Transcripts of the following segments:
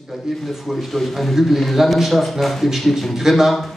Ebene fuhr ich durch eine hügelige Landschaft nach dem Städtchen Grimma,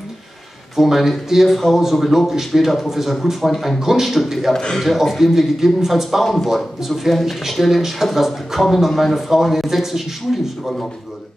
wo meine Ehefrau, so belog ich später Professor Gutfreund, ein Grundstück geerbt hätte, auf dem wir gegebenenfalls bauen wollten, sofern ich die Stelle in Stadtras bekommen und meine Frau in den sächsischen Schuldienst übernommen würde.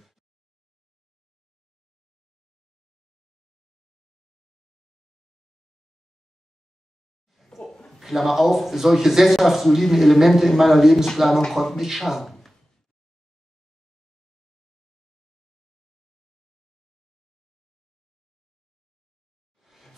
Klammer auf, solche sesshaft soliden Elemente in meiner Lebensplanung konnten nicht schaden.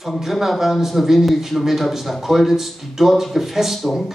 Vom Grimma waren es nur wenige Kilometer bis nach Kolditz. Die dortige Festung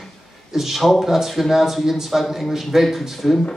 ist Schauplatz für nahezu jeden zweiten englischen Weltkriegsfilm,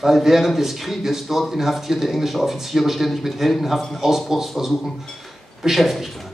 weil während des Krieges dort inhaftierte englische Offiziere ständig mit heldenhaften Ausbruchsversuchen beschäftigt waren.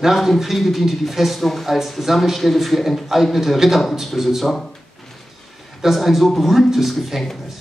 Nach dem Kriege diente die Festung als Sammelstelle für enteignete Rittergutsbesitzer. Dass ein so berühmtes Gefängnis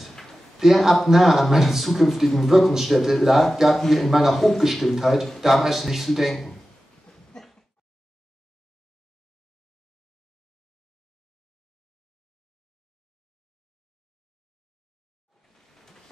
derart nah an meiner zukünftigen Wirkungsstätte lag, gab mir in meiner Hochgestimmtheit damals nicht zu denken.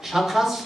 Chatras,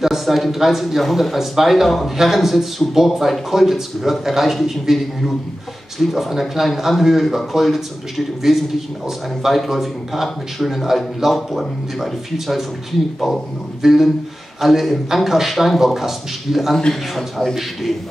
das seit dem 13. Jahrhundert als Weiler und Herrensitz zu Burgwald-Kolditz gehört, erreichte ich in wenigen Minuten. Es liegt auf einer kleinen Anhöhe über Kolditz und besteht im Wesentlichen aus einem weitläufigen Park mit schönen alten Laubbäumen, in dem eine Vielzahl von Klinikbauten und Villen, alle im Anker-Steinbaukastenstil anliegend verteilt stehen.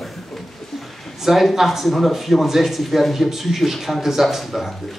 Seit 1864 werden hier psychisch kranke Sachsen behandelt.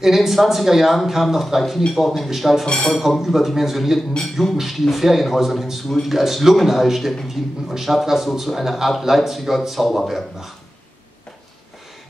In den 20er Jahren kamen noch drei Klinikbauten in Gestalt von vollkommen überdimensionierten Jugendstil-Ferienhäusern hinzu, die als Lungenheilstätten dienten und Chatras so zu einer Art Leipziger Zauberberg machten.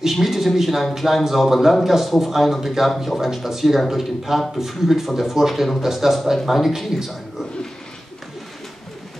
Ich mietete mich in einen kleinen, sauberen Landgasthof ein und begab mich auf einen Spaziergang durch den Park, beflügelt von der Vorstellung, dass das bald meine Klinik sein würde.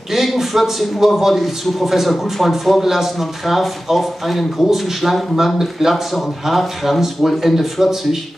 Gegen 14 Uhr wurde ich zu Professor Gutfreund vorgelassen und traf auf einen großen, schlanken Mann mit Glatze und Haarkranz, wohl Ende 40,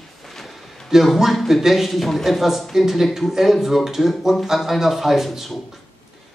der ruhig, bedächtig und etwas intellektuell wirkte und an einer Pfeife zog.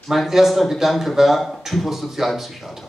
Mein erster Gedanke war Typus Sozialpsychiater.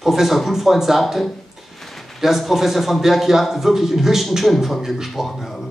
Professor Gutfreund sagte, dass Professor von Berg ja wirklich in höchsten Tönen von mir gesprochen habe.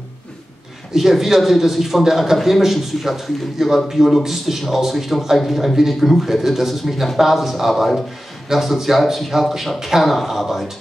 Ich erwiderte, dass ich von der akademischen Psychiatrie in ihrer biologistischen Ausrichtung eigentlich ein wenig genug hätte, dass es mich nach Basisarbeit, nach sozialpsychiatrischer Kernerarbeit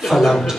verlangte.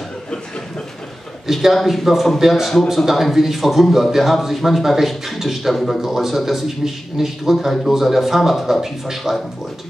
Ich gab mich über von Bergs Lob sogar ein wenig verwundert. Der habe sich manchmal recht kritisch darüber geäußert, dass ich mich nicht rückhaltloser der Pharmatherapie verschreiben wollte.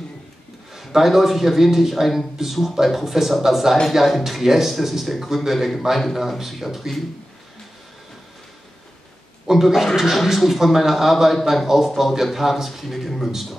Beiläufig erwähnte ich einen Besuch bei Professor Basalia in Triest, das ist der Gründer der gemeindenahen Psychiatrie, und berichtete schließlich von meiner Arbeit beim Aufbau der Tagesklinik in Münster.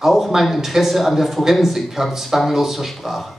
Auch mein Interesse an der Forensik kam zwanglos zur Sprache.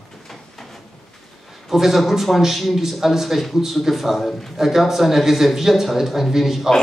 Professor Gutfreund schien dies alles recht gut zu gefallen. Er gab seine Reserviertheit ein wenig auf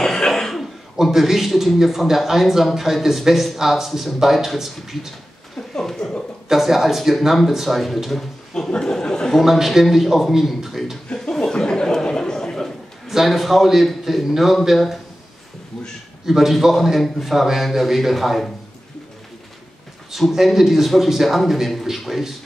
und berichtete mir von der Einsamkeit des Westarztes im Beitrittsgebiet, das er als Vietnam bezeichnete, wo man ständig auf Minen dreht. Seine Frau lebte in Nürnberg. Über die Wochenenden fahre er in der Regel heim. Zum Ende dieses wirklich sehr angenehmen Gesprächs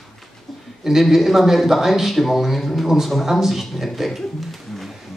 indem wir immer mehr Übereinstimmungen in unseren Ansichten entdeckten,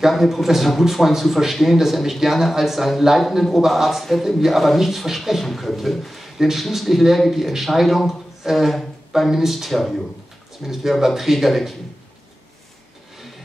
gab mir Professor Gutfreund zu verstehen, dass er mich gerne als seinen leitenden Oberarzt hätte, mir aber nichts versprechen könnte, denn schließlich läge die Entscheidung äh, beim Ministerium. Das Ministerium war Träger der Klinik.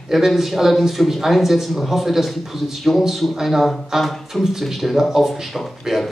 Er werde sich allerdings für mich einsetzen und hoffe, dass die Position zu einer A15-Stelle aufgestockt werde.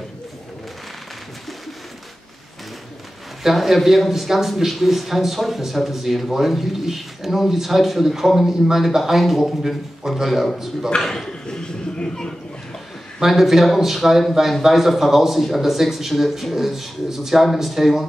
Da er während des ganzen Gesprächs kein Zeugnis hatte sehen wollen, hielt ich nun die Zeit für gekommen, ihm meine beeindruckenden Unterlagen zu überreichen. Mein Bewerbungsschreiben war in weiser Voraussicht an das sächsische äh, Sozialministerium,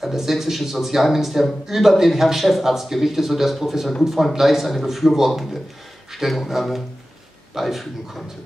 an das sächsische Sozialministerium über den Herrn Chefarzt gerichtet, sodass Professor Gutfreund gleich seine befürwortende Stellungnahme beifügen konnte.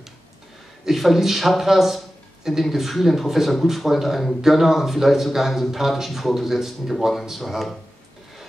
Ich verließ Chatras in dem Gefühl, den Professor Gutfreund einen Gönner und vielleicht sogar einen sympathischen Vorgesetzten gewonnen zu haben.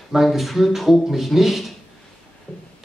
Mein Gefühl trug mich nicht,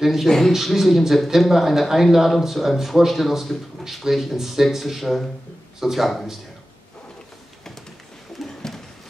denn ich erhielt schließlich im September eine Einladung zu einem Vorstellungsgespräch ins sächsische Sozialministerium.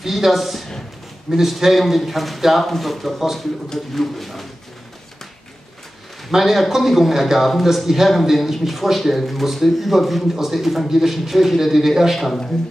Wie das Ministerium den Kandidaten Dr. Postel unter die Lupe nahm. Meine Erkundigungen ergaben, dass die Herren, denen ich mich vorstellen musste, überwiegend aus der evangelischen Kirche der DDR stammten,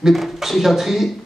mit Psychiatrie.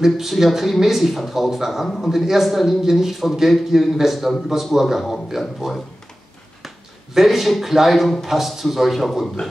mit Psychiatrie mäßig vertraut waren und in erster Linie nicht von geldgierigen Westlern übers Ohr gehauen werden wollten. Welche Kleidung passt zu solcher Wunde?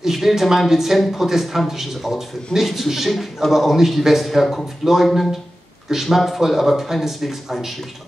Ich wählte mein dezent protestantisches Outfit. Nicht zu schick, aber auch nicht die Westherkunft leugnend, geschmackvoll, aber keineswegs einschüchternd.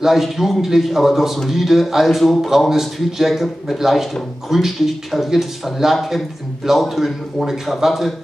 Leicht jugendlich, aber doch solide, also braunes Tweedjacket mit leichtem Grünstich, kariertes Verlaghemd in Blautönen ohne Krawatte,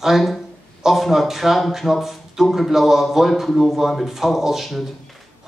ein offener Kragenknopf, dunkelblauer Wollpullover mit V-Ausschnitt,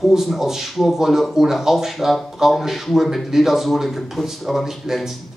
Hosen aus Schurwolle ohne Aufschlag, braune Schuhe mit Ledersohle geputzt, aber nicht glänzend.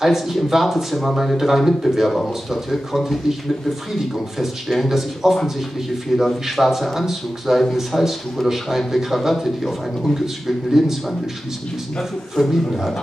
Als ich im Wartezimmer meine drei Mitbewerber musterte, konnte ich mit Befriedigung feststellen, dass ich offensichtliche Fehler wie schwarzer Anzug, seidenes Halstuch oder schreiende Krawatte, die auf einen ungezügelten Lebenswandel schließen ließen, vermieden hatte.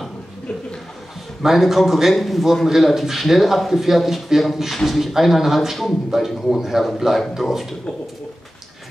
Meine Konkurrenten wurden relativ schnell abgefertigt, während ich schließlich eineinhalb Stunden bei den hohen Herren bleiben durfte.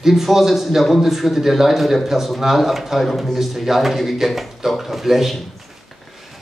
Den Vorsitz in der Runde führte der Leiter der Personalabteilung Ministerialdirigent Dr. Blechen.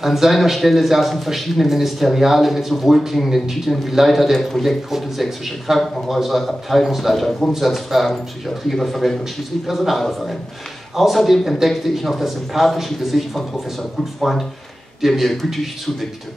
An seiner Stelle saßen verschiedene Ministeriale mit so wohlklingenden Titeln wie Leiter der Projektgruppe Sächsische Krankenhäuser, Abteilungsleiter Grundsatzfragen, Psychiatriereferent und schließlich Personalreferent. Außerdem entdeckte ich noch das sympathische Gesicht von Professor Gutfreund, der mir gütig zunickte.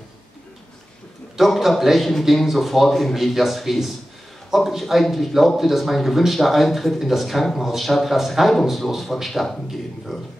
Dr. Blechen ging sofort in medias res. Ob ich eigentlich glaubte, dass mein gewünschter Eintritt in das Krankenhaus Chatras reibungslos vonstatten gehen würde.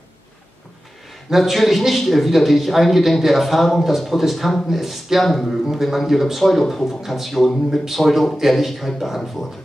Natürlich nicht, erwiderte ich eingedenk der Erfahrung, dass Protestanten es gerne mögen, wenn man ihre Pseudoprovokationen mit Pseudo-Ehrlichkeit beantwortet.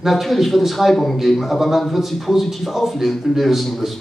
Natürlich wird es Reibungen geben, aber man wird sie positiv auflösen müssen.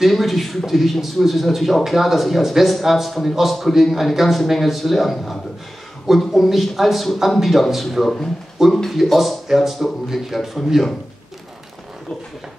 Demütig fügte ich hinzu, es ist natürlich auch klar, dass ich als Westarzt von den Ostkollegen eine ganze Menge zu lernen habe. Und um nicht allzu anbiedernd zu wirken, und die Ostärzte umgekehrt von mir.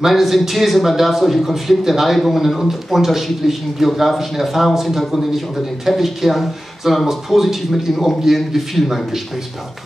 Meine Synthese, man darf solche Konflikte, Reibungen und unterschiedlichen biografischen Erfahrungshintergründe nicht unter den Teppich kehren, sondern muss positiv mit ihnen umgehen, gefiel mein Gesprächspartner.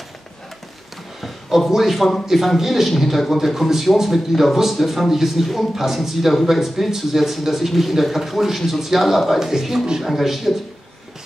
Obwohl ich vom evangelischen Hintergrund der Kommissionsmitglieder wusste, fand ich es nicht unpassend, sie darüber ins Bild zu setzen, dass ich mich in der katholischen Sozialarbeit erheblich engagiert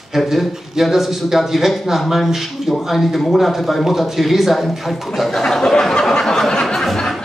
hätte, ja, dass ich sogar direkt nach meinem Studium einige Monate bei Mutter Teresa in Kalkutta gearbeitet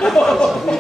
habe.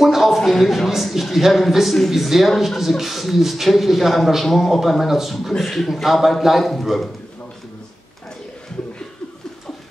Unaufdringlich ließ ich die Herren wissen, wie sehr mich diese, dieses kirchliche Engagement auch bei meiner zukünftigen Arbeit leiten würde.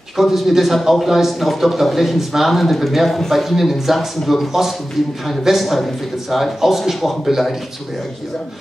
Ich konnte es mir deshalb auch leisten, auf Dr. Blechens warnende Bemerkung, bei Ihnen in Sachsen würden Ost- und eben keine Westtarife gezahlt, ausgesprochen beleidigt zu reagieren.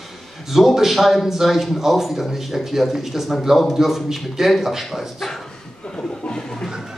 So bescheiden sei ich nun auch wieder nicht, erklärte ich, dass man glauben dürfe, mich mit Geld abspeisen zu können.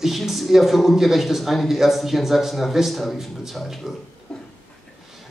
Ich hielt es eher für ungerecht, dass einige Ärzte hier in Sachsen nach Westtarifen bezahlt würden.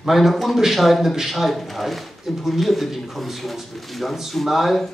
Meine unbescheidene Bescheidenheit imponierte den Kommissionsmitgliedern, zumal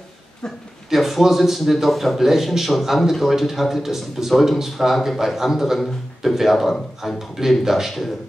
der Vorsitzende Dr. Blechen schon angedeutet hatte, dass die Besoldungsfrage bei anderen Bewerbern ein Problem darstelle.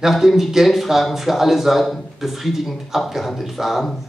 Nachdem die Geldfragen für alle Seiten befriedigend abgehandelt waren,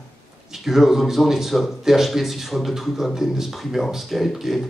ich gehöre sowieso nicht zu der Spezies von Betrügern, denen es primär ums Geld geht,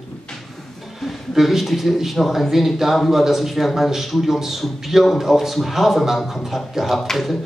berichtete ich noch ein wenig darüber, dass ich während meines Studiums zu Bier und auch zu Havemann Kontakt gehabt hätte.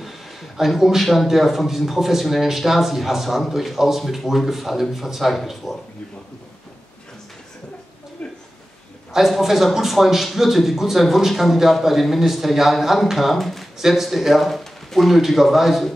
Ein Umstand, der von diesen professionellen Stasi-Hassern durchaus mit Wohlgefallen verzeichnet wurde. Als Professor Gutfreund spürte, wie gut sein Wunschkandidat bei den Ministerialen ankam, setzte er unnötigerweise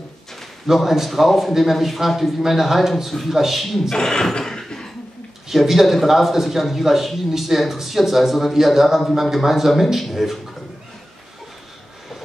noch eins drauf, indem er mich fragte, wie meine Haltung zu Hierarchien sei. Ich erwiderte brav, dass ich an Hierarchien nicht sehr interessiert sei, sondern eher daran, wie man gemeinsam Menschen helfen könne.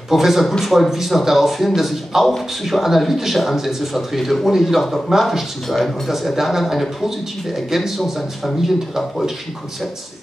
Professor Gutfreund wies noch darauf hin, dass ich auch psychoanalytische Ansätze vertrete, ohne jedoch dogmatisch zu sein und dass er daran eine positive Ergänzung seines familientherapeutischen Konzepts sehe.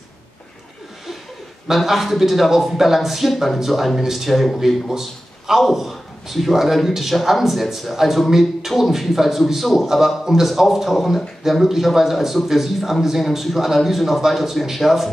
Man achte bitte darauf, wie balanciert man in so einem Ministerium reden muss. Auch psychoanalytische Ansätze, also Methodenvielfalt sowieso, aber um das Auftauchen der möglicherweise als subversiv angesehenen Psychoanalyse noch weiter zu entschärfen,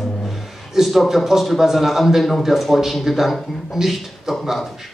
ist Dr. Postel bei seiner Anwendung der freudschen Gedanken nicht dogmatisch.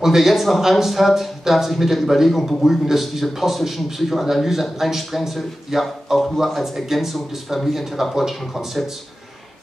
Und wer jetzt noch Angst hat, darf sich mit der Überlegung beruhigen, dass diese postelschen Psychoanalyse-Einsprengse ja auch nur als Ergänzung des familientherapeutischen Konzepts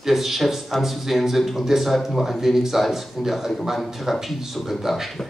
des Chefs anzusehen sind und deshalb nur ein wenig Salz in der allgemeinen Therapiesuppe darstellen.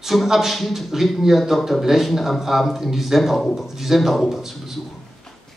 Zum Abschied riet mir Dr. Blechen am Abend in die Semperoper, die Semperoper zu besuchen.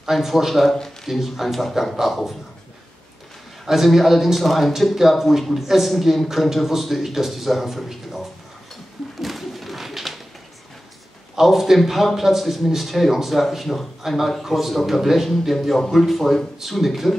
Ein Vorschlag, den ich einfach dankbar aufnahm. Als er mir allerdings noch einen Tipp gab, wo ich gut essen gehen könnte, wusste ich, dass die Sache für mich gelaufen war. Auf dem Parkplatz des Ministeriums sah ich noch einmal kurz Dr. Blechen, der mir huldvoll zunickte,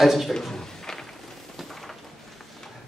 als ich wegfuhr.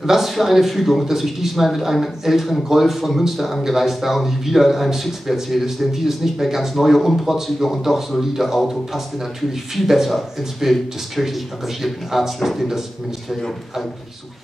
Was für eine Fügung, dass ich diesmal mit einem älteren Golf von Münster angereist war und nie wieder in einem Six Mercedes, denn dieses nicht mehr ganz neue, unprotzige und doch solide Auto passte natürlich viel besser ins Bild des kirchlich engagierten Arztes, den das Ministerium eigentlich sucht.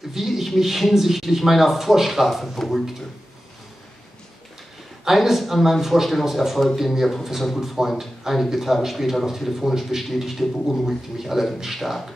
Wie ich mich hinsichtlich meiner Vorstrafe beruhigte. Eines an meinem Vorstellungserfolg, den mir Professor Gutfreund einige Tage später noch telefonisch bestätigte, beunruhigte mich allerdings stark.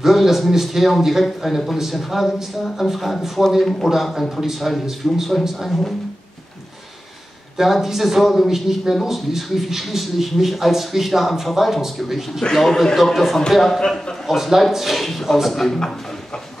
Würde das Ministerium direkt eine Bundeszentralregisteranfrage vornehmen oder ein polizeiliches Führungszeugnis einholen? Da diese Sorge mich nicht mehr losließ, rief ich schließlich mich als Richter am Verwaltungsgericht, ich glaube Dr. von Berg aus Leipzig ausgeben,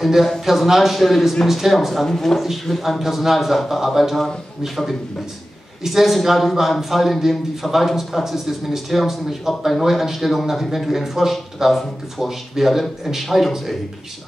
in der Personalstelle des Ministeriums an, wo ich mit einem Personalsachbearbeiter mich verbinden ließ. Ich säße gerade über einem Fall, in dem die Verwaltungspraxis des Ministeriums, nämlich ob bei Neueinstellungen nach eventuellen Vorstrafen geforscht werde, entscheidungserheblich sei.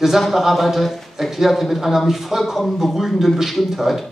Der Sachbearbeiter erklärte mit einer mich vollkommen beruhigenden Bestimmtheit,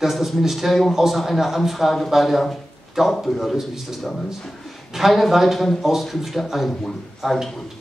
dass das Ministerium außer einer Anfrage bei der Gaubehörde, so hieß das damals, keine weiteren Auskünfte einholen, einholt.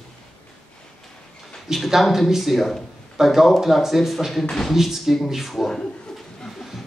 Ich bedankte mich sehr. Bei Gauck lag selbstverständlich nichts gegen mich vor.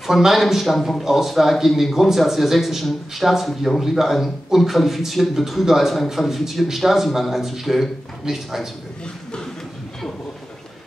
Von meinem Standpunkt aus war gegen den Grundsatz der sächsischen Staatsregierung lieber einen unqualifizierten Betrüger als einen qualifizierten Stasi-Mann einzustellen, nichts einzuwenden.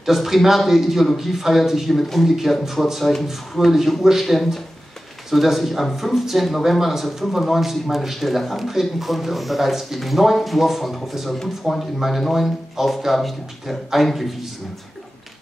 Das Primat der Ideologie feierte hier mit umgekehrten Vorzeichen fröhliche Urständ, sodass ich am 15. November 1995 meine Stelle antreten konnte und bereits gegen 9 Uhr von Professor Gutfreund in meine neuen Aufgabengebiete eingewiesen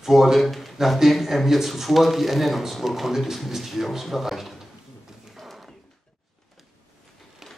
wurde, nachdem er mir zuvor die Ernennungsurkunde des Ministeriums überreicht hat.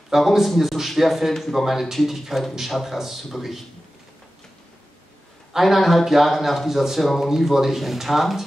Warum es mir so schwer fällt, über meine Tätigkeit in Chatras zu berichten. Eineinhalb Jahre nach dieser Zeremonie wurde ich enttarnt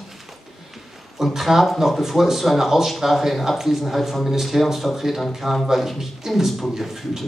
und trat, noch bevor es zu einer Aussprache in Abwesenheit von Ministeriumsvertretern kam, weil ich mich indisponiert fühlte,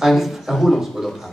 einen Erholungsurlaub an.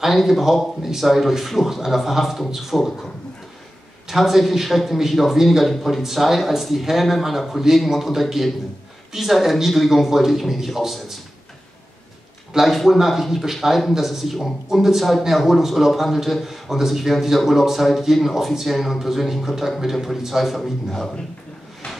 Einige behaupten, ich sei durch Flucht einer Verhaftung zuvorgekommen. Tatsächlich schreckte mich jedoch weniger die Polizei als die Häme meiner Kollegen und Untergebenen. Dieser Erniedrigung wollte ich mich nicht aussetzen. Gleichwohl mag ich nicht bestreiten, dass es sich um unbezahlten Erholungsurlaub handelte und dass ich während dieser Urlaubszeit jeden offiziellen und persönlichen Kontakt mit der Polizei vermieden habe.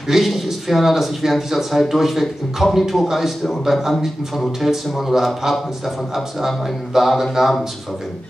Richtig ist ferner, dass ich während dieser Zeit durchweg inkognito reiste und beim Anbieten von Hotelzimmern oder Apartments davon absah, meinen wahren Namen zu verwenden.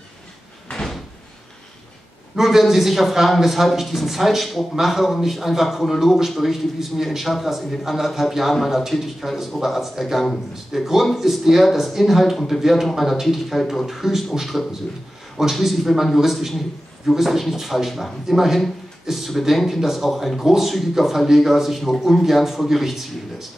Nun werden Sie sicher fragen, weshalb ich diesen Zeitsprung mache und nicht einfach chronologisch berichte, wie es mir in Chatras in den anderthalb Jahren meiner Tätigkeit als Oberarzt ergangen ist. Der Grund ist der, dass Inhalt und Bewertung meiner Tätigkeit dort höchst umstritten sind. Und schließlich will man juristisch, nicht, juristisch nichts falsch machen. Immerhin ist zu bedenken, dass auch ein großzügiger Verleger sich nur ungern vor Gericht ziehen lässt.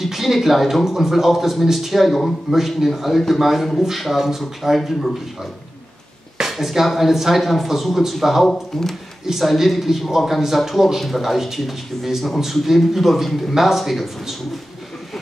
Die Klinikleitung und wohl auch das Ministerium möchten den allgemeinen Rufschaden so klein wie möglich halten. Es gab eine Zeit lang Versuche zu behaupten, ich sei lediglich im organisatorischen Bereich tätig gewesen und zudem überwiegend im Maßregelvollzug.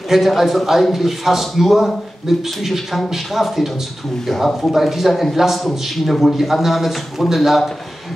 Hätte also eigentlich fast nur mit psychisch kranken Straftätern zu tun gehabt, wobei dieser Entlastungsschiene wohl die Annahme zugrunde lag,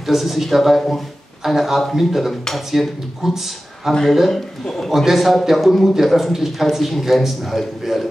dass es sich dabei um eine Art minderen Patientenguts handele und deshalb der Unmut der Öffentlichkeit sich in Grenzen halten werde.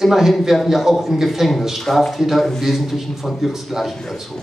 Immerhin werden ja auch im Gefängnis Straftäter im Wesentlichen von ihresgleichen erzogen.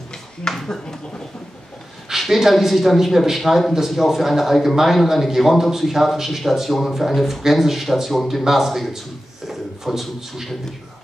Später ließ sich dann nicht mehr bestreiten, dass ich auch für eine allgemeine und eine gerontopsychiatrische Station und für eine forensische Station den Maßregelvollzug äh, zuständig war.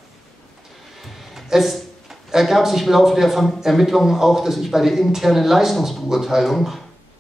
Es ergab sich im Laufe der Ermittlungen auch, dass ich bei der internen Leistungsbeurteilung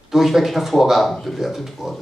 durchweg hervorragend bewertet wurde.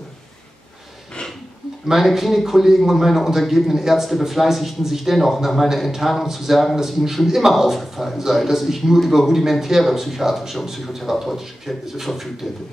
Meine Klinikkollegen und meine untergebenen Ärzte befleißigten sich dennoch, nach meiner Enttarnung zu sagen, dass ihnen schon immer aufgefallen sei, dass ich nur über rudimentäre psychiatrische und psychotherapeutische Kenntnisse verfügt hätte.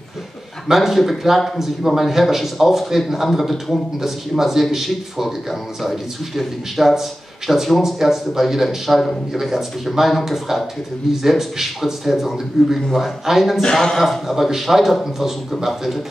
Manche beklagten sich über mein herrisches Auftreten, andere betonten, dass ich immer sehr geschickt vorgegangen sei, die zuständigen Staats- Stationsärzte bei jeder Entscheidung um ihre ärztliche Meinung gefragt hätte, nie selbst gespritzt hätte und im Übrigen nur einen zaghaften, aber gescheiterten Versuch gemacht hätte,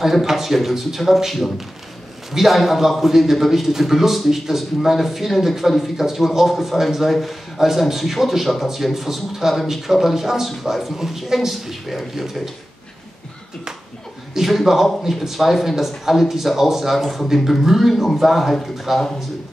eine Patientin zu therapieren. Wieder ein anderer Kollege berichtete belustigt, dass ihm meine fehlende Qualifikation aufgefallen sei, als ein psychotischer Patient versucht habe, mich körperlich anzugreifen und ich ängstlich reagiert hätte. Ich will überhaupt nicht bezweifeln, dass alle diese Aussagen von dem Bemühen um Wahrheit getragen sind.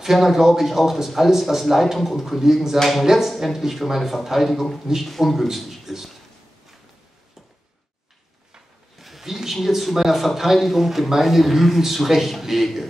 Ferner glaube ich auch, dass alles, was Leitung und Kollegen sagen, letztendlich für meine Verteidigung nicht ungünstig ist. Wie ich mir zu meiner Verteidigung gemeine Lügen zurechtlege.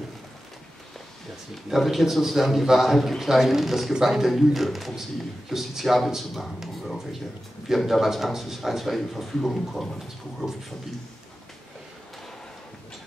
Da wird jetzt sozusagen die Wahrheit gekleidet in das Gewand der Lüge, um sie justiziabel zu machen, um irgendwelche, wir hatten damals Angst, dass einstweilige Verfügungen kommen und das Buch irgendwie verbieten.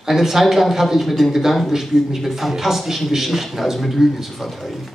Eine Zeit lang hatte ich mit dem Gedanken gespielt, mich mit fantastischen Geschichten, also mit Lügen zu verteidigen.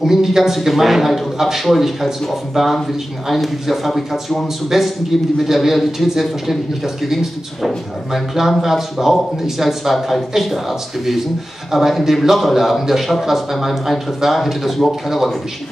Um Ihnen die ganze Gemeinheit und Abscheulichkeit zu offenbaren, will ich Ihnen einige dieser Fabrikationen zum Besten geben, die mit der Realität selbstverständlich nicht das Geringste zu tun haben. Mein Plan war zu behaupten, ich sei zwar kein echter Arzt gewesen, aber in dem Lotterladen, der Schattwas bei meinem Eintritt war, hätte das überhaupt keine Rolle gespielt.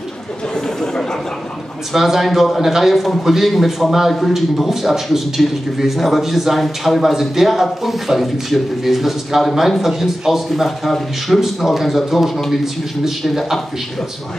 Zwar seien dort eine Reihe von Kollegen mit formal gültigen Berufsabschlüssen tätig gewesen, aber diese seien teilweise derart unqualifiziert gewesen, dass es gerade meinen Verdienst ausgemacht habe, die schlimmsten organisatorischen und medizinischen Missstände abgestellt zu haben.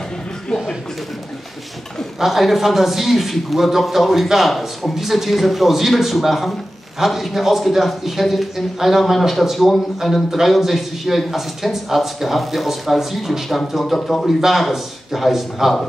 Eine Fantasiefigur Dr. Olivares. Um diese These plausibel zu machen, hatte ich mir ausgedacht, ich hätte in einer meiner Stationen einen 63-jährigen Assistenzarzt gehabt, der aus Brasilien stammte und Dr. Olivares geheißen habe.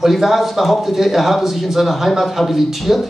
Olivares behauptete, er habe sich in seiner Heimat habilitiert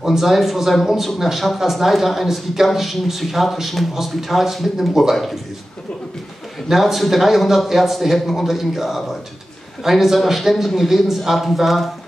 und sei vor seinem Umzug nach Chatras Leiter eines gigantischen psychiatrischen Hospitals mitten im Urwald gewesen. Nahezu 300 Ärzte hätten unter ihm gearbeitet. Eine seiner ständigen Redensarten war,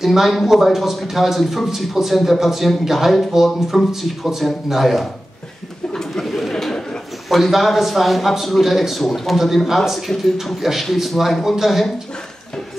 in meinem Urwaldhospital sind 50% der Patienten geheilt worden, 50% naja. Olivares war ein absoluter Exot. Unter dem Arztkittel trug er stets nur ein Unterhemd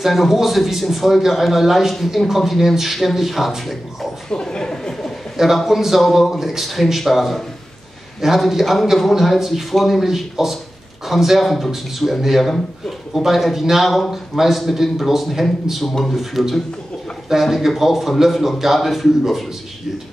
seine Hose wies infolge einer leichten Inkontinenz ständig Harnflecken auf. Er war unsauber und extrem sparsam. Er hatte die Angewohnheit, sich vornehmlich aus Konservenbüchsen zu ernähren, wobei er die Nahrung meist mit den bloßen Händen zum Munde führte, da er den Gebrauch von Löffel und Gabel für überflüssig hielt.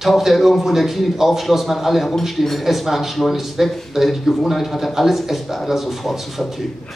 Tauchte er irgendwo in der Klinik auf, schloss man alle herumstehenden Esswaren schleunigst weg, da er die Gewohnheit hatte, alles Essbare sofort zu vertilgen.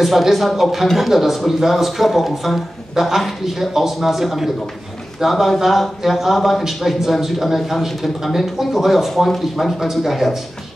Es war deshalb auch kein Wunder, dass Olivares Körperumfang beachtliche Ausmaße angenommen hat. Dabei war er aber entsprechend seinem südamerikanischen Temperament ungeheuer freundlich, manchmal sogar herzlich.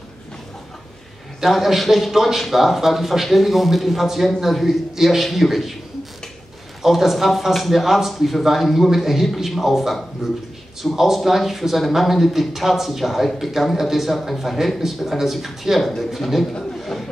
Da er schlecht Deutsch sprach, war die Verständigung mit den Patienten natürlich eher schwierig. Auch das Abfassen der Arztbriefe war ihm nur mit erheblichem Aufwand möglich. Zum Ausgleich für seine mangelnde Diktatssicherheit begann er deshalb ein Verhältnis mit einer Sekretärin der Klinik,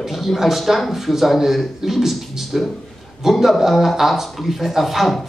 die ihm als Dank für seine Liebesdienste wunderbare Arztbriefe erfand.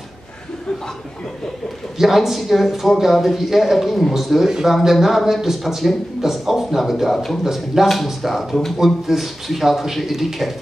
Die einzige Vorgabe, die er erbringen musste, waren der Name des Patienten, das Aufnahmedatum, das Entlassungsdatum und das psychiatrische Etikett,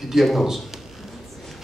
die Diagnose.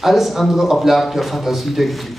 Alles andere oblag der Fantasie der Geliebten.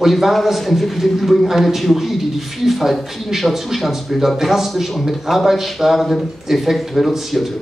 Olivares entwickelte im Übrigen eine Theorie, die die Vielfalt klinischer Zustandsbilder drastisch und mit arbeitssparendem Effekt reduzierte.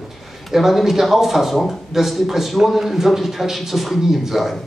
Er war nämlich der Auffassung, dass Depressionen in Wirklichkeit Schizophrenien seien.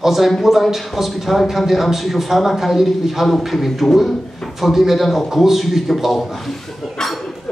Aus seinem Urwaldhospital kannte er am Psychopharmaka lediglich Haloperidol, von dem er dann auch großzügig Gebrauch machte.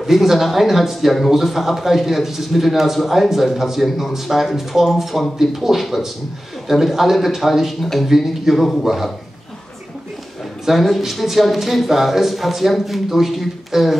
Wegen seiner Einheitsdiagnose verabreichte er dieses Mittel nahezu allen seinen Patienten und zwar in Form von Depotspritzen, damit alle Beteiligten ein wenig ihre Ruhe hatten. Seine Spezialität war es, Patienten durch die äh,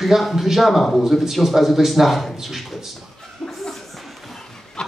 Pyjama-Hose bzw. durchs Nachthemd zu spritzen.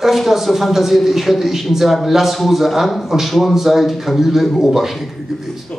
Öfters, so fantasierte ich, hätte ich ihm sagen, lass Hose an und schon sei die Kanüle im Oberschenkel gewesen.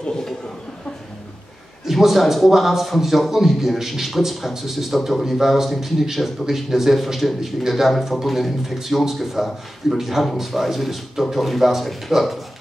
Ich musste als Oberarzt von dieser unhygienischen Spritzpraxis des Dr. Olivares dem Klinikchef berichten, der selbstverständlich wegen der damit verbundenen Infektionsgefahr über die Handlungsweise des Dr. Olivares empört war.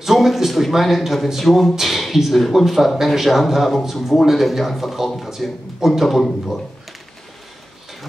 Somit ist durch meine Intervention diese unfallmännische Handhabung zum Wohle der mir anvertrauten Patienten unterbunden worden.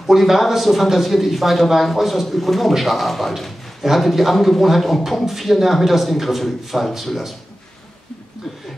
Olivares, so fantasierte ich weiter, war ein äußerst ökonomischer Arbeiter. Er hatte die Angewohnheit, um Punkt 4 nachmittags den Griffel fallen zu lassen.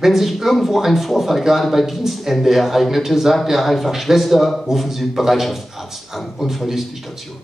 Wenn sich irgendwo ein Vorfall gerade bei Dienstende ereignete, sagte er einfach, Schwester, rufen Sie Bereitschaftsarzt an und verließ die Station.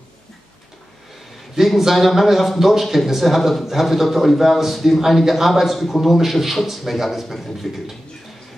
Wegen seiner mangelhaften Deutschkenntnisse hatte, Dr. Olivares zudem einige arbeitsökonomische Schutzmechanismen entwickelt.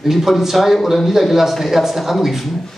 Wenn die Polizei oder niedergelassene Ärzte anriefen,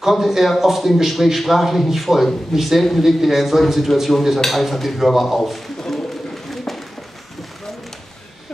konnte er oft dem Gespräch sprachlich nicht folgen. Nicht selten legte er in solchen Situationen deshalb einfach den Hörer auf.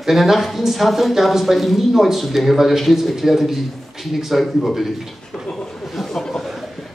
Wenn er Nachtdienst hatte, gab es bei ihm nie Neuzugänge, weil er stets erklärte, die Klinik sei überbelegt.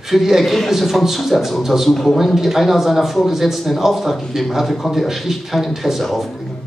Für die Ergebnisse von Zusatzuntersuchungen, die einer seiner Vorgesetzten in Auftrag gegeben hatte, konnte er schlicht kein Interesse aufbringen.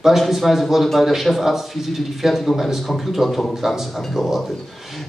Beispielsweise wurde bei der Chefarztvisite die Fertigung eines Computertomogramms angeordnet.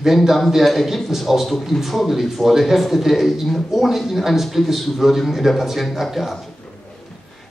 Wenn dann der Ergebnisausdruck ihm vorgelegt wurde, heftete er ihn, ohne ihn eines Blickes zu würdigen, in der Patientenakte ab.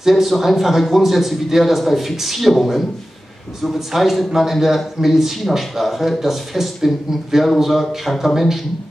Selbst so einfache Grundsätze wie der, dass bei Fixierungen so bezeichnet man in der Medizinersprache das Festbinden wehrloser, kranker Menschen,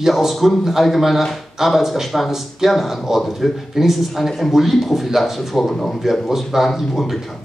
die er aus Gründen allgemeiner Arbeitsersparnis gerne anordnete, wenigstens eine Embolieprophylaxe vorgenommen werden muss, waren ihm unbekannt.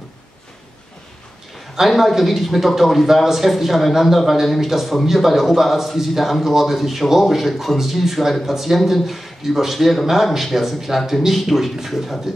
Einmal geriet ich mit Dr. Olivares heftig aneinander, weil er nämlich das von mir bei der Oberarztvisite angeordnete chirurgische Konsil für eine Patientin, die über schwere Magenschmerzen klagte, nicht durchgeführt hatte.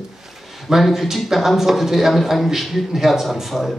Meine Kritik beantwortete er mit einem gespielten Herzanfall.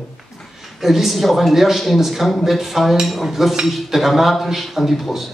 Er ließ sich auf ein leerstehendes Krankenbett fallen und griff sich dramatisch an die Brust.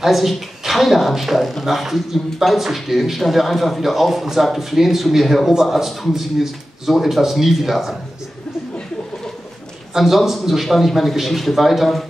Als ich keine Anstalten machte, ihm beizustehen, stand er einfach wieder auf und sagte flehend zu mir, Herr Oberarzt, tun Sie mir so etwas nie wieder an. Ansonsten, so spann ich meine Geschichte weiter,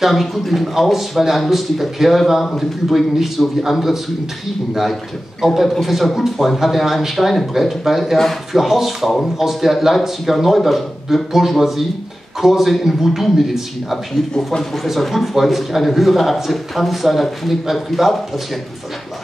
kam ich gut mit ihm aus, weil er ein lustiger Kerl war und im Übrigen nicht so wie andere zu Intrigen neigte. Auch bei Professor Gutfreund hatte er ein Stein im Brett, weil er für Hausfrauen aus der Leipziger Neubourgeoisie Kurse in Voodoo-Medizin abhielt, wovon Professor Gutfreund sich eine höhere Akzeptanz seiner Klinik bei Privatpatienten versprach.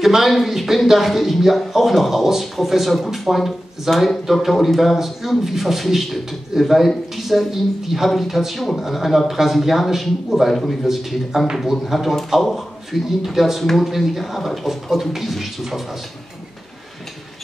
Gemein wie ich bin, dachte ich mir auch noch aus, Professor Gutfreund sei Dr. Olivares irgendwie verpflichtet, äh, weil dieser ihm die Habilitation an einer brasilianischen Urwalduniversität angeboten hatte und auch für ihn die dazu notwendige Arbeit auf Portugiesisch zu verfassen.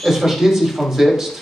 Es versteht sich von selbst,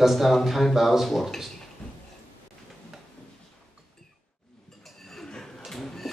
dass daran kein wahres Wort ist.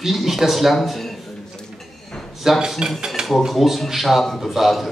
Wie ich das Land Sachsen vor großem Schaden bewahrte.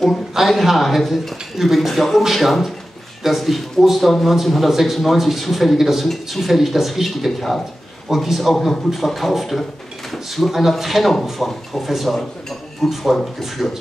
Um ein Haar hätte übrigens der Umstand, dass ich Ostern 1996 zufällig das, zufällig das Richtige tat und dies auch noch gut verkaufte, zu einer Trennung von Professor Gutfreund geführt.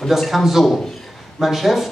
Und das kam so. Mein Chef,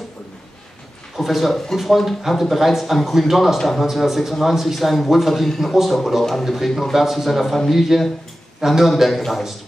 Professor Gutfreund, hatte bereits am grünen Donnerstag 1996 seinen wohlverdienten Osterurlaub angetreten und war zu seiner Familie nach Nürnberg gereist.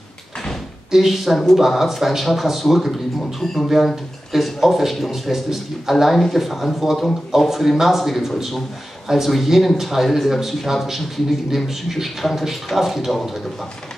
Ich, sein Oberarzt, war in Chartres zurückgeblieben und trug nun während des Auferstehungsfestes die alleinige Verantwortung auch für den Maßregelvollzug, also jenen Teil der psychiatrischen Klinik, in dem psychisch kranke Straftäter untergebracht waren.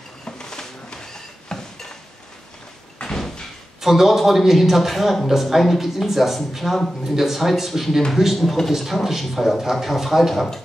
Von dort wurde mir hintertragen, dass einige Insassen planten, in der Zeit zwischen dem höchsten protestantischen Feiertag, Karfreitag,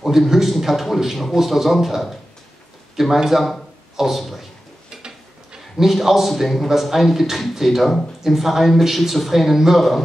und dem höchsten katholischen, Ostersonntag, gemeinsam auszubrechen nicht auszudenken, was einige Triebtäter im Verein mit schizophrenen Mördern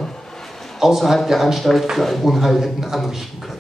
außerhalb der Anstalt für ein Unheil hätten anrichten können.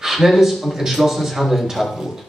Schnelles und entschlossenes Handeln tat Not.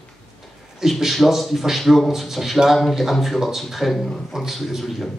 Ich beschloss, die Verschwörung zu zerschlagen, die Anführer zu trennen und zu isolieren.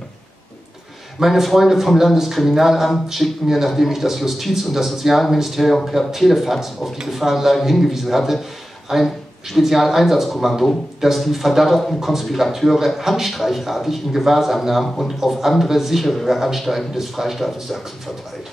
Meine Freunde vom Landeskriminalamt schickten mir, nachdem ich das Justiz- und das Sozialministerium per Telefax auf die Gefahrenlage hingewiesen hatte, ein Spezialeinsatzkommando, das die verdatterten Konspirateure handstreichartig in Gewahrsam nahm und auf andere sicherere Anstalten des Freistaates Sachsen verteilte.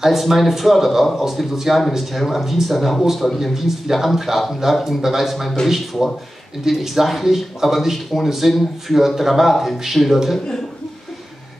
Als meine Förderer aus dem Sozialministerium am Dienstag nach Ostern ihren Dienst wieder antraten, lag ihnen bereits mein Bericht vor, in dem ich sachlich, aber nicht ohne Sinn für Dramatik schilderte,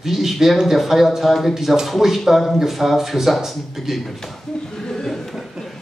wie ich während der Feiertage dieser furchtbaren Gefahr für Sachsen begegnet war.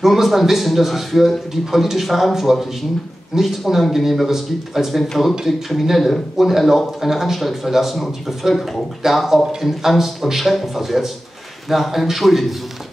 Nun muss man wissen, dass es für die politisch Verantwortlichen nichts Unangenehmeres gibt, als wenn verrückte Kriminelle unerlaubt eine Anstalt verlassen und die Bevölkerung, da ob in Angst und Schrecken versetzt, nach einem Schuldigen sucht.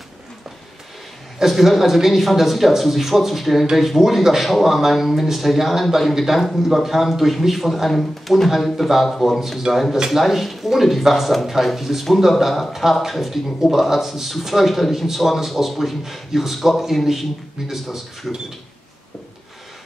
Es gehört also wenig Fantasie dazu, sich vorzustellen, welch wohliger Schauer meinen Ministerialen bei dem Gedanken überkam, durch mich von einem Unheil bewahrt worden zu sein, das leicht ohne die Wachsamkeit dieses wunderbar tatkräftigen Oberarztes zu fürchterlichen Zornesausbrüchen ihres gottähnlichen Ministers geführt wird.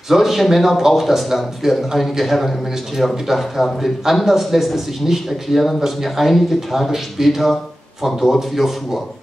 Solche Männer braucht das Land, werden einige Herren im Ministerium gedacht haben, denn anders lässt es sich nicht erklären, was mir einige Tage später von dort widerfuhr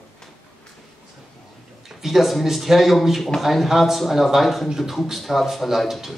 wie das Ministerium mich um ein Haar zu einer weiteren Betrugstat verleitete.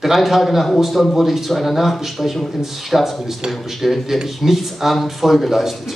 Drei Tage nach Ostern wurde ich zu einer Nachbesprechung ins Staatsministerium bestellt, der ich nichts ahnend Folge leistete.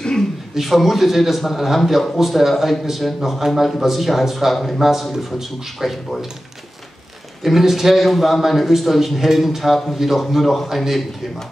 Ich vermutete, dass man anhand der Osterereignisse noch einmal über Sicherheitsfragen im Maßregelvollzug sprechen wollte. Im Ministerium waren meine österlichen Heldentaten jedoch nur noch ein Nebenthema.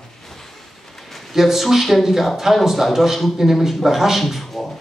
Der zuständige Abteilungsleiter schlug mir nämlich überraschend vor,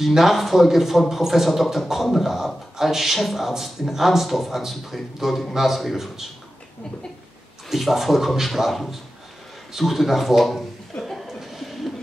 die Nachfolge von Professor Dr. Konrad als Chefarzt in Arnsdorf anzutreten, dort im Maßregelvollzug. Ich war vollkommen sprachlos, suchte nach Worten.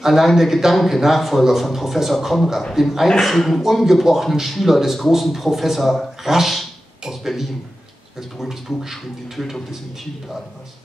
Allein der Gedanke, Nachfolger von Professor Konrad, dem einzigen ungebrochenen Schüler des großen Professor Rasch aus Berlin, ganz berühmtes Buch geschrieben, Die Tötung des Intimpartners.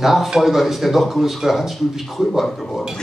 Nachfolger ist der noch größere Hans-Ludwig Kröber geworden.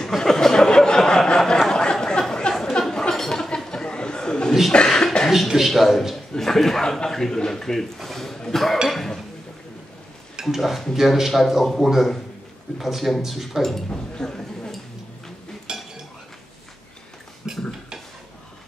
Licht, Lichtgestalt. Gutachten gerne schreibt auch ohne mit Patienten zu sprechen.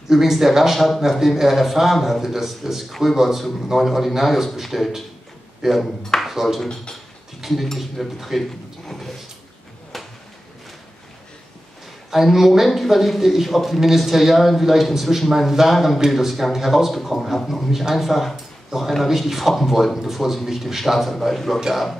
Übrigens, der Rasch hat, nachdem er erfahren hatte, dass das Kröber zum neuen Ordinarius bestellt werden sollte, Klinik nicht mehr betreten. Einen Moment überlegte ich, ob die Ministerialen vielleicht inzwischen meinen wahren Bildungsgang herausbekommen hatten und mich einfach noch einmal richtig foppen wollten, bevor sie mich dem Staatsanwalt übergaben.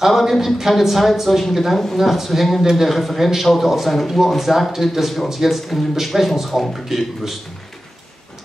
Aber mir blieb keine Zeit, solchen Gedanken nachzuhängen, denn der Referent schaute auf seine Uhr und sagte, dass wir uns jetzt in den Besprechungsraum begeben müssten.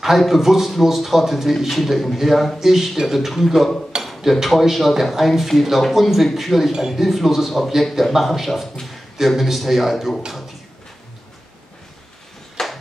Halb bewusstlos trottete ich hinter ihm her, ich, der Betrüger, der Täuscher, der Einfädler, unwillkürlich ein hilfloses Objekt der Machenschaften der Ministerialbürokratie.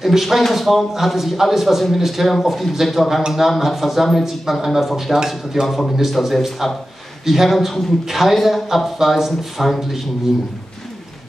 Im Besprechungsraum hatte sich alles, was im Ministerium auf diesem Sektor Rang und Namen hat, versammelt, sieht man einmal vom Staatssekretär und vom Minister selbst ab. Die Herren trugen keine abweisend feindlichen Mienen.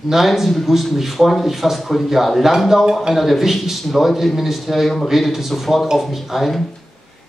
Nein, sie begrüßten mich freundlich, fast kollegial. Landau, einer der wichtigsten Leute im Ministerium, redete sofort auf mich ein,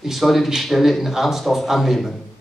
ich solle die Stelle in Arnsdorf annehmen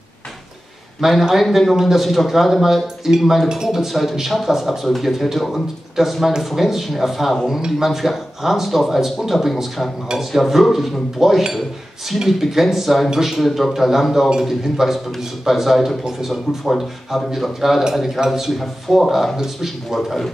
meine Einwendungen, dass ich doch gerade mal eben meine Probezeit in Chatras absolviert hätte und dass meine forensischen Erfahrungen, die man für Arnsdorf als Unterbringungskrankenhaus ja wirklich nun bräuchte, ziemlich begrenzt seien, wischte Dr. Landau mit dem Hinweis beiseite, Professor Gutfreund habe mir doch gerade eine geradezu hervorragende Zwischenbeurteilung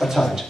erteilt.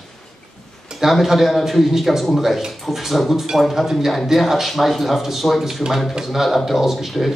Damit hatte er natürlich nicht ganz unrecht. Professor Gutfreund hatte mir ein derart schmeichelhaftes Zeugnis für meine Personalakte ausgestellt,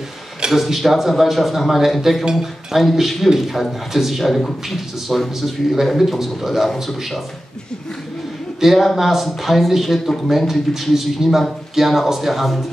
dass die Staatsanwaltschaft nach meiner Entdeckung einige Schwierigkeiten hatte, sich eine Kopie dieses Zeugnisses für ihre Ermittlungsunterlagen zu beschaffen. Dermaßen peinliche Dokumente gibt schließlich niemand gerne aus der Hand.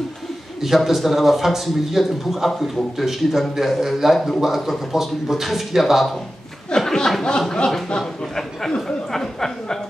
Ich habe das dann aber faximiliert im Buch abgedruckt. Da steht dann, der äh, leitende Oberarzt Dr. Postel übertrifft die Erwartung.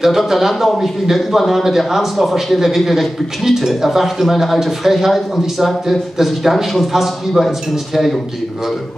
Da Dr. Landau mich wegen der Übernahme der Arnsdorfer Stelle regelrecht bekniete, erwachte meine alte Frechheit und ich sagte, dass ich dann schon fast lieber ins Ministerium gehen würde.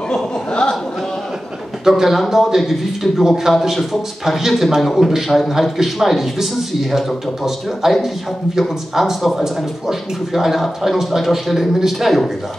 Dr. Landau, der gewiefte bürokratische Fuchs, parierte meine Unbescheidenheit geschmeidig. Wissen Sie, Herr Dr. Poste, eigentlich hatten wir uns Arnsdorf als eine Vorstufe für eine Abteilungsleiterstelle im Ministerium gedacht.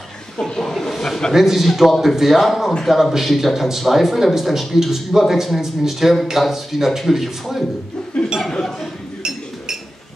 Wenn Sie sich dort bewähren, und daran besteht ja kein Zweifel, dann ist ein späteres Überwechseln ins Ministerium geradezu die natürliche Folge.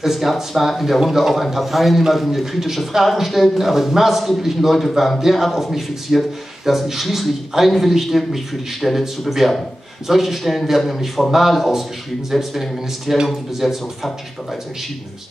Es gab zwar in der Runde auch ein paar Teilnehmer, die mir kritische Fragen stellten, aber die maßgeblichen Leute waren derart auf mich fixiert, dass ich schließlich einwilligte, mich für die Stelle zu bewerben. Solche Stellen werden nämlich formal ausgeschrieben, selbst wenn im Ministerium die Besetzung faktisch bereits entschieden ist.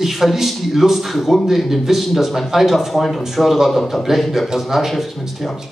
Ich verließ die illustre Runde in dem Wissen, dass mein alter Freund und Förderer Dr. Blechen, der Personalchef des Ministeriums,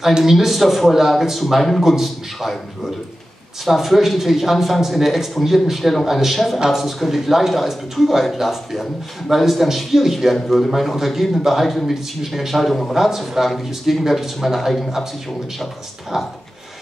eine Ministervorlage zu meinen Gunsten schreiben würde. Zwar fürchtete ich anfangs in der exponierten Stellung eines Chefarztes könnte ich leichter als Betrüger entlarvt werden, weil es dann schwierig werden würde, meine Untergebenen bei heiklen medizinischen Entscheidungen um Rat zu fragen, wie ich es gegenwärtig zu meiner eigenen Absicherung in Chabras tat.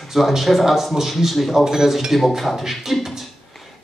So ein Chefarzt muss schließlich auch, wenn er sich demokratisch gibt,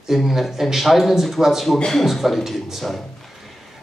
in entscheidenden Situationen Führungsqualitäten zeigen.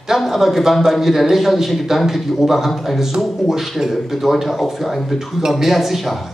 Dann aber gewann bei mir der lächerliche Gedanke die Oberhand, eine so hohe Stelle bedeute auch für einen Betrüger mehr Sicherheit.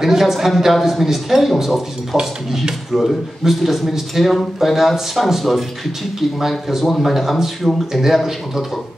Wenn ich als Kandidat des Ministeriums auf diesen Posten gehievt würde, müsste das Ministerium beinahe zwangsläufig Kritik gegen meine Person und meine Amtsführung energisch unterdrücken.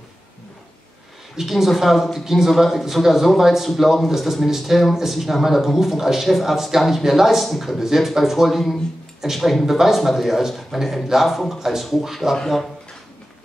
Ich ging, sogar, ging sogar so weit zu glauben, dass das Ministerium es sich nach meiner Berufung als Chefarzt gar nicht mehr leisten könnte, selbst bei Vorliegen entsprechenden Beweismaterials meine Entlarvung als Hochstapler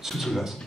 zuzulassen.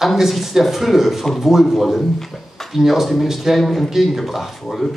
Angesichts der Fülle von Wohlwollen, die mir aus dem Ministerium entgegengebracht wurde,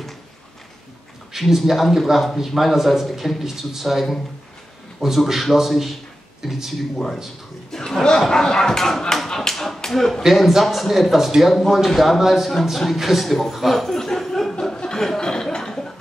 schien es mir angebracht, mich meinerseits erkenntlich zu zeigen, und so beschloss ich, in die CDU einzutreten. Wer in Sachsen etwas werden wollte, damals ging zu den Christdemokraten.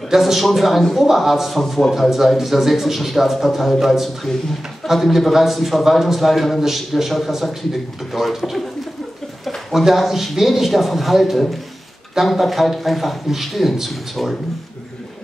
Dass es schon für einen Oberarzt von Vorteil sei, dieser sächsischen Staatspartei beizutreten, hatte mir bereits die Verwaltungsleiterin der Schalkasser Kliniken bedeutet. Und da ich wenig davon halte, Dankbarkeit einfach im Stillen zu bezeugen,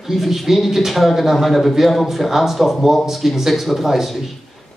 rief ich wenige Tage nach meiner Bewerbung für Arnsdorf morgens gegen 6.30 Uhr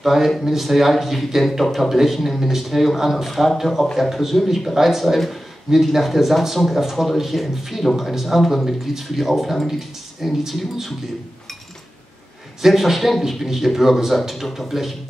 bei Ministerialdirigent Dr. Blechen im Ministerium an und fragte, ob er persönlich bereit sei, mir die nach der Satzung erforderliche Empfehlung eines anderen Mitglieds für die Aufnahme in die CDU zu geben. Selbstverständlich bin ich Ihr Bürger, sagte Dr. Blechen.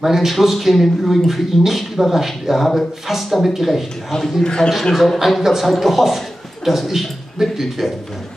Mein Entschluss käme im Übrigen für ihn nicht überraschend. Er habe fast damit gerechnet. Er habe jedenfalls schon seit einiger Zeit gehofft, dass ich Mitglied werden werde.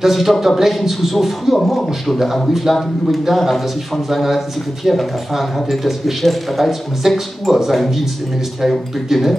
Dass ich Dr. Blechen zu so früher Morgenstunde anrief, lag im Übrigen daran, dass ich von seiner Sekretärin erfahren hatte, dass ihr Chef bereits um 6 Uhr seinen Dienst im Ministerium beginne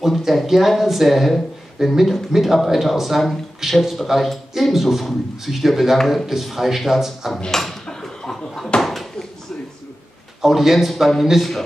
und er gerne sähe, wenn Mitarbeiter aus seinem Geschäftsbereich ebenso früh sich der Belange des Freistaats anmelden. Audienz beim Minister.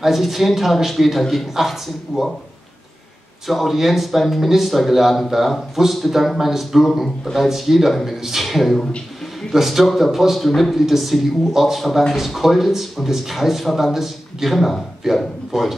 Als ich zehn Tage später gegen 18 Uhr zur Audienz beim Minister geladen war, wusste dank meines Bürgen bereits jeder im Ministerium, dass Dr. Postel Mitglied des CDU-Ortsverbandes Kolditz und des Kreisverbandes Grimma werden wollte.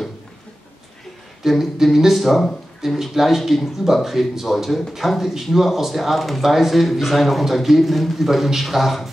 Dem, dem Minister, dem ich gleich gegenübertreten sollte, kannte ich nur aus der Art und Weise, wie seine Untergebenen über ihn sprachen.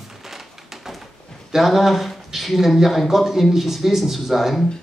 Danach schien er mir ein gottähnliches Wesen zu sein,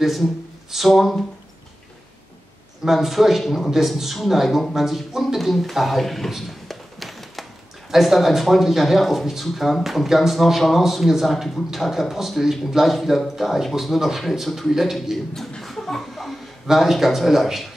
dessen Zorn man fürchten und dessen Zuneigung man sich unbedingt erhalten musste. Als dann ein freundlicher Herr auf mich zukam und ganz nonchalant zu mir sagte, guten Tag, Herr Postel, ich bin gleich wieder da, ich muss nur noch schnell zur Toilette gehen, war ich ganz erleichtert.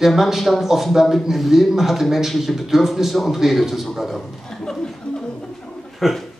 Der Mann stand offenbar mitten im Leben, hatte menschliche Bedürfnisse und redete sogar darüber.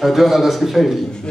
Herr Dörner, das gefällt Ihnen.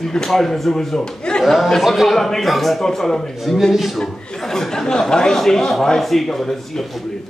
Sie gefallen mir sowieso. Ja, trotz aller Menge, ja, trotz aller Menge. Sie mir nicht so. Weiß ich, weiß ich, aber das ist Ihr Problem.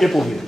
Ihr Problem.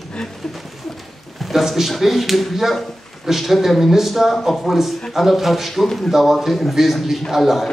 Das Gespräch mit mir bestritt der Minister, obwohl es anderthalb Stunden dauerte, im Wesentlichen allein.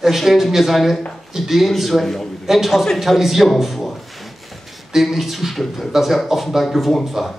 Er stellte mir seine Ideen zur Enthospitalisierung vor, denen ich zustimmte, was er offenbar gewohnt war.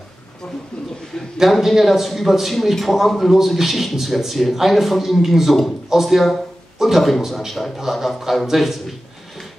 Dann ging er dazu über, ziemlich pointenlose Geschichten zu erzählen. Eine von ihnen ging so, aus der Unterbringungsanstalt, Paragraph 63.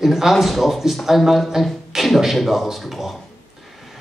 In Arnsdorf ist einmal ein Kinderschänder ausgebrochen.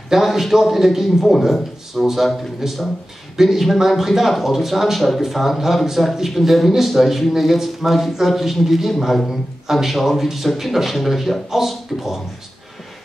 Da ich dort in der Gegend wohne, so sagt der Minister, bin ich mit meinem Privatauto zur Anstalt gefahren und habe gesagt, ich bin der Minister, ich will mir jetzt mal die örtlichen Gegebenheiten anschauen, wie dieser Kinderschänder hier ausgebrochen ist.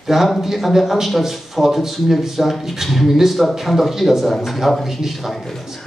Da haben die an der Anstaltspforte zu mir gesagt, ich bin der Minister, kann doch jeder sagen, sie haben mich nicht reingelassen.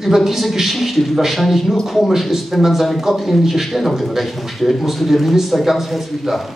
Über diese Geschichte, die wahrscheinlich nur komisch ist, wenn man seine gottähnliche Stellung in Rechnung stellt, musste der Minister ganz herzlich lachen.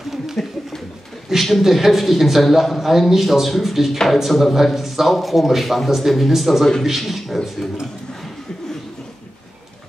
Ich stimmte heftig in sein Lachen ein, nicht aus Höflichkeit, sondern weil ich es saukomisch fand, dass der Minister solche Geschichten erzählt.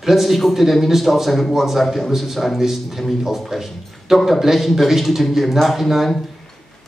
Plötzlich guckte der Minister auf seine Uhr und sagte, er müsse zu einem nächsten Termin aufbrechen. Dr. Blechen berichtete mir im Nachhinein,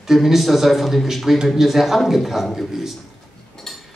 der Minister sei von dem Gespräch mit mir sehr angetan gewesen.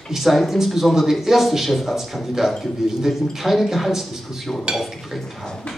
Ich sei insbesondere der erste Chefarztkandidat gewesen, der ihm keine Gehaltsdiskussion aufgedrängt habe.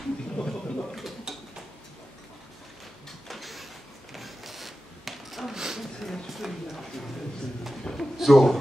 So.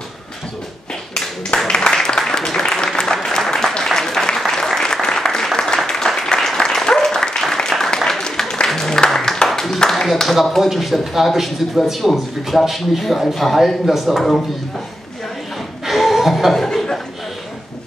Therapeutisch sehr tragischen Situation. Sie beklatschen mich für ein Verhalten, das doch irgendwie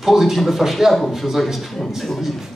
positive Verstärkung für solches Tun ist.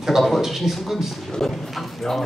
Therapeutisch nicht so günstig, oder? Ja.